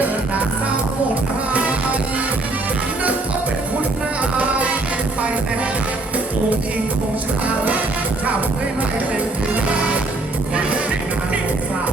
ดินหน้าหน้าหมดหายนึกว่าเป็นคุณนายไปแล้วคงอิงคงชาลทำให้ไม่เป็นคุณนายวันนี้งานสงสาร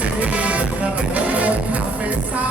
สิ่งที่เราต้อนทำเป็นเศร้า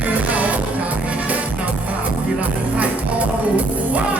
คือเอาใจนำภาพที่ไรใครก็รู้ว่า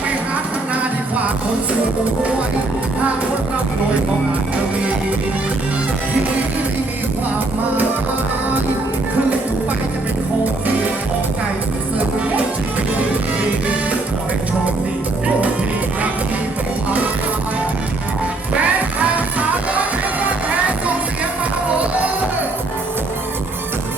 ไปหาทางนาดีกว่าคนสวยถ้าคนร่ำรวยก็มา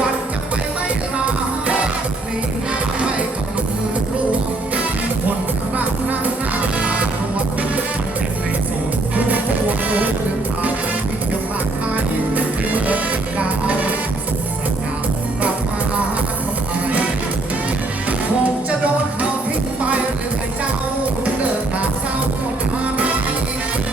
วันจะไปไม่ลานี่นาไปกับหนุ่มลูกคนรักนั่งหน้าหนวดเป็นในสูตรรู้พวกรู้หรือเปล่าที่ยังมากมายที่เมื่อกล่าวสุดสัญญากลับมาทำไมคงจะโดน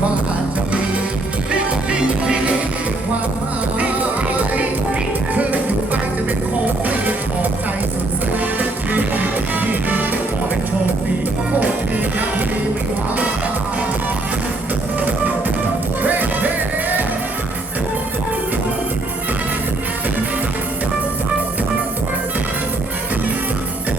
คุ